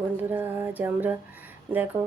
বন্ধুরা, আজ আমরা দেখো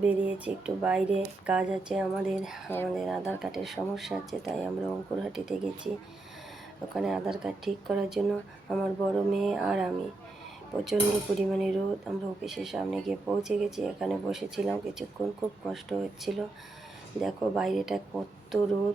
বেরিয়েছি একটু বাইরে। কাজ আছে আমাদের আমাদের আধার কার্ডের সমস্যা আছে, তাই আমরা অঙ্কুরহাটিতে গেছি। ওখানে আধার কার্ড ঠিক করার জন্য আমার বড় মেয়ে আর আমি। প্রচণ্ড পরিমাণে রোদ, আমরা অফিসের সামনে গিয়ে পৌঁছে গেছি। এখানে বসেছিলাম, কিছুক্ষণ খুব কষ্ট হচ্ছিল। দেখো, বাইরেটা কত রোদ,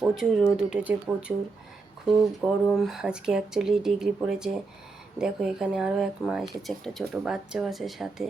প্রচুর রোদ উঠেছে, প্রচুর। খুব গরম, আজকে একচল্লিশ ডিগ্রি পড়েছে। দেখো এখানে আরও এক মা এসেছে, একটা ছোট বাচ্চাও আছে সাথে।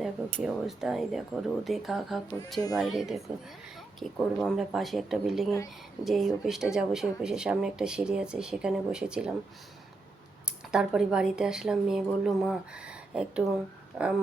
দেখো কি অবস্থা, এই দেখো রোদে খা খা করছে বাইরে, দেখো কি করব আমরা? পাশে একটা বিল্ডিংয়ে যে এই অফিসটা যাব সেই অফিসের সামনে একটা সিঁড়ি আছে, সেখানে বসেছিলাম। তারপরে বাড়িতে আসলাম, মেয়ে বলল, মা, একটু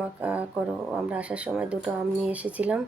মাখা করো। আমরা আসার সময় দুটো আম নিয়ে এসেছিলাম,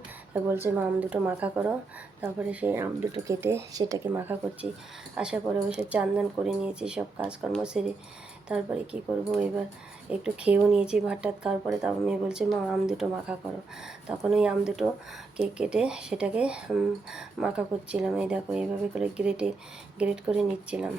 বলছে, মা, আম দুটো মাখা করো। তারপরে সেই আম দুটো কেটে সেটাকে মাখা করছি। আসার পরে বসে চান্দান করে নিয়েছি, সব কাজকর্ম সেরে তারপরে কি করব? এবার একটু খেয়েও নিয়েছি ভাত টাত খাওয়ার পরে তারপর মেয়ে বলছে, মা, আম দুটো মাখা করো। তখন ওই আম দুটো কেক কেটে সেটাকে মাখা করছিলাম। এই দেখো এইভাবে করে গ্রেটে গ্রেট করে নিচ্ছিলাম।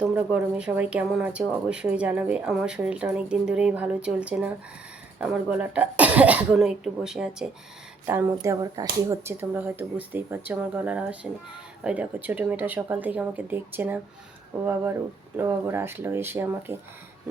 তোমরা গরমে সবাই কেমন আছো অবশ্যই জানাবে। আমার শরীরটা অনেক দিন ধরেই ভালো চলছে না। আমার গলাটা এখনও একটু বসে আছে। তার মধ্যে আবার কাশি হচ্ছে, তোমরা হয়তো বুঝতেই পারছ, আমার গলার আওয়াজ শুনে। ওই দেখো, ছোটো মেয়েটা সকাল থেকে আমাকে দেখছে না। ও আবার ও আবার আসলো, এসে আমাকে,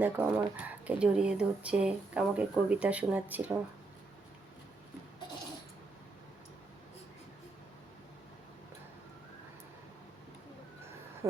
দেখো আমাকে জড়িয়ে ধরছে, আমাকে কবিতা শোনাচ্ছিল।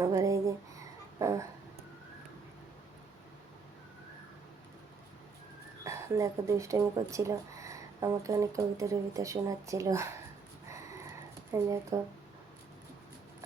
আবার এই যে দেখো দুষ্টমি করছিল, আমাকে অনেক কবিতা টবিতা শোনাচ্ছিল। দেখো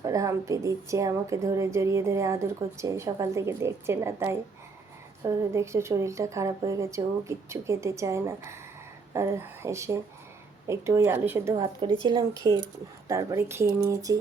ওরা হাম্পি দিচ্ছে, আমাকে ধরে জড়িয়ে ধরে আদর করছে, সকাল থেকে দেখছে না তাই। দেখছ শরীরটা খারাপ হয়ে গেছে, ও কিচ্ছু খেতে চায় না। আর এসে একটু ওই আলু সেদ্ধ ভাত করেছিলাম, খেয়ে তারপরে খেয়ে নিয়েছি।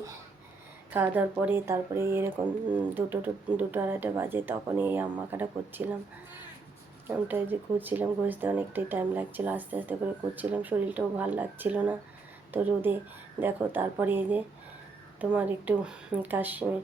খাওয়া দাওয়ার পরে তারপরে এরকম দুটো দুটো আড়াইটা বাজে তখন এই আম মাখাটা করছিলাম। আমটা যে করছিলাম, ঘষতে অনেকটাই টাইম লাগছিল, আস্তে আস্তে করে করছিলাম, শরীরটাও ভালো লাগছিল না। তো রোদে দেখো, তারপরে এই যে তোমার একটু কাশ্মীর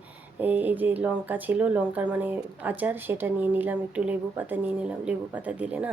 এই এই যে লঙ্কা ছিল লঙ্কার মানে আচার সেটা নিয়ে নিলাম একটু লেবু পাতা নিয়ে নিলাম। লেবু পাতা দিলে না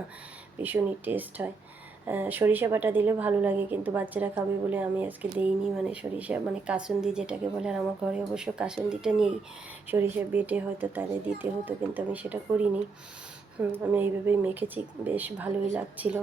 ভীষণই টেস্ট হয়। সরিষা বাটা দিলে ভালো লাগে কিন্তু বাচ্চারা খাবে বলে আমি আজকে দেইনি মানে সরিষা মানে কাসুন্দি যেটাকে বলে আর আমার ঘরে অবশ্য কাসুন্দিটা নেই। সরিষা বেটে হয়তো তারে দিতে হতো কিন্তু আমি সেটা করিনি। আমি এইভাবেই মেখেছি বেশ ভালোই লাগছিল।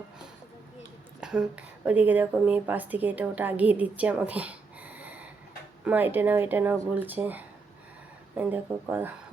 হুম, ওইদিকে দেখো মেয়ে পাশ থেকে এটা ওটা আগিয়ে দিচ্ছে আমাকে। মা, এটা নাও এটা নাও বলছে। দেখো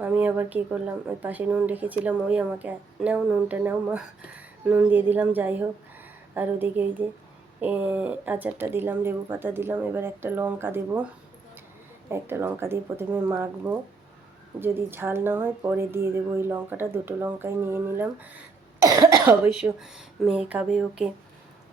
আমি আবার কি করলাম? ওই পাশে নুন রেখেছিলাম, ওই আমাকে, নাও নুনটা, নাও মা। নুন দিয়ে দিলাম, যাই হোক। আর ওদিকে ওই যে আচারটা দিলাম, লেবু পাতা দিলাম, এবার একটা লঙ্কা দেবো। একটা লঙ্কা দিয়ে প্রথমে মাখবো। যদি ঝাল না হয়, পরে দিয়ে দেবো ওই লঙ্কাটা। দুটো লঙ্কায় নিয়ে নিলাম। অবশ্য মেয়ে খাবে ওকে,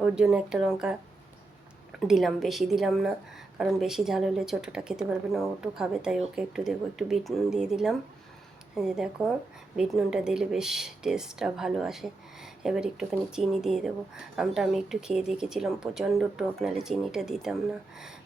ওর জন্য একটা লঙ্কা দিলাম, বেশি দিলাম না। কারণ বেশি ঝাল হলে ছোটোটা খেতে পারবে না ওটো খাবে, তাই ওকে একটু দেবো, একটু বিট নুন দিয়ে দিলাম। যে দেখো, বিট নুনটা দিলে বেশ টেস্টটা ভালো আসে। এবার একটুখানি চিনি দিয়ে দেবো। আমটা আমি একটু খেয়ে দেখেছিলাম, প্রচণ্ড টক, নালে চিনিটা দিতাম না।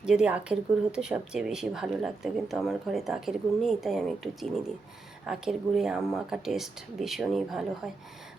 যদি আখের গুড় হতো, সবচেয়ে বেশি ভালো লাগতো, কিন্তু আমার ঘরে তো আখের গুড় নেই, তাই আমি একটু চিনি দিই। আখের গুড়ে আম মাখা টেস্ট ভীষণই ভালো হয়।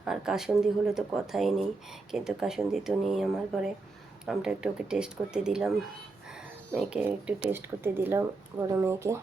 আর কাসুন্দি হলে তো কথাই নেই, কিন্তু কাসুন্দি তো নেই আমার ঘরে। আমটা একটু ওকে টেস্ট করতে দিলাম। মেয়েকে একটু টেস্ট করতে দিলাম, বড় মেয়েকে।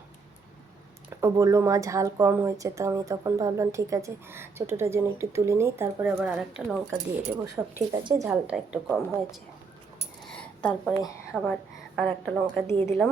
ও বলল, মা, ঝাল কম হয়েছে। তো আমি তখন ভাবলাম, ঠিক আছে, ছোটোটার জন্য একটু তুলে নিই, তারপরে আবার আর একটা লঙ্কা দিয়ে দেবো। সব ঠিক আছে, ঝালটা একটু কম হয়েছে। তারপরে আবার আর একটা লঙ্কা দিয়ে দিলাম।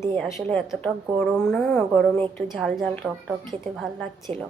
দিয়ে আসলে এতটা গরম না, গরমে একটু ঝাল ঝাল টক টক খেতে ভালো লাগছিল।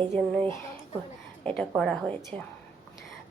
এই জন্যই এটা করা হয়েছে।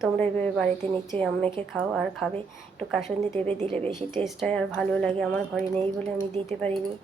তোমরা এভাবে বাড়িতে নিশ্চয়ই আম মেখে খাও আর খাবে। একটু কাসুন্দি দেবে, দিলে বেশি টেস্ট হয় আর ভালো লাগে। আমার ঘরে নেই বলে আমি দিতে পারিনি।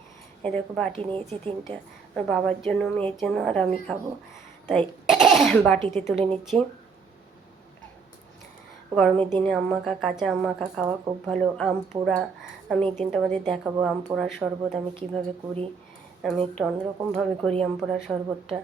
এ দেখো, বাটি নিয়েছি তিনটা। আর বাবার জন্য, মেয়ের জন্য আর আমি খাব। তাই বাটিতে তুলে নিচ্ছি। গরমের দিনে আম মাখা কাঁচা আম মাখা খাওয়া খুব ভালো। আম পোড়া, আমি একদিন তোমাদের দেখাবো আম পোড়ার শরবত আমি কীভাবে করি। আমি একটু অন্যরকমভাবে করি আম পোড়ার শরবতটা।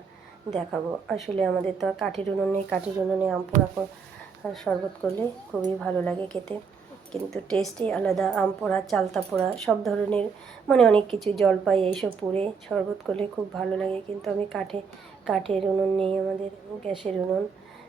দেখাবো। আসলে আমাদের তো আর কাঠের উনুন কাঠের উনুনে আম পোড়া আর শরবত করলে খুবই ভালো লাগে খেতে। কিন্তু টেস্টই আলাদা আম পোড়া, চালতা পোড়া, সব ধরনের মানে অনেক কিছু জলপাই এইসব পুড়ে শরবত করলে খুব ভালো লাগে। কিন্তু আমি কাঠে, কাঠের উনুন নেই আমাদের, গ্যাসের উনুন।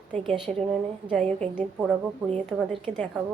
তাই গ্যাসের উনুনে যাই হোক, একদিন পোড়াবো, পুড়িয়ে তোমাদেরকে দেখাবো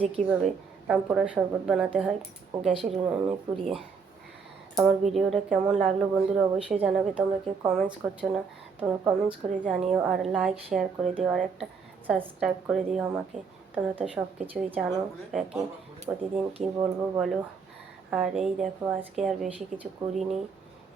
যে কীভাবে আম পোড়ার শরবত বানাতে হয় গ্যাসের উনুনে পুড়িয়ে। আমার ভিডিওটা কেমন লাগল বন্ধুরা অবশ্যই জানাবে, তোমরা কেউ কমেন্টস করছ না, তোমরা কমেন্টস করে জানিও আর লাইক শেয়ার করে দিও আর একটা সাবস্ক্রাইব করে দিও আমাকে, তোমরা তো সব কিছুই জানো প্যাকে প্রতিদিন কি বলব বলো, আর এই দেখো আজকে আর বেশি কিছু করিনি,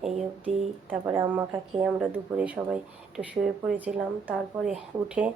এই অবধি, তারপরে আম্মাখা খেয়ে আমরা দুপুরে সবাই একটু শুয়ে পড়েছিলাম, তারপরে উঠে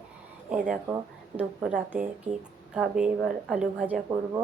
এই দেখো দুপুর রাতে কি খাবে এবার আলু ভাজা করব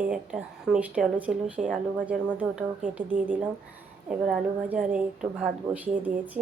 এই একটা মিষ্টি আলু ছিল, সেই আলু ভাজার মধ্যে ওটাও কেটে দিয়ে দিলাম। এবার আলু ভাজা আর এই একটু ভাত বসিয়ে দিয়েছি।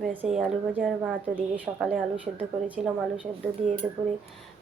ব্যাস এই আলু ভাজার ভাত ওদিকে সকালে আলু সেদ্ধ করেছিলাম, আলু সেদ্ধ দিয়ে দুপুরে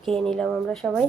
খেয়ে নিলাম আমরা সবাই।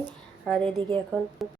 আর এদিকে এখন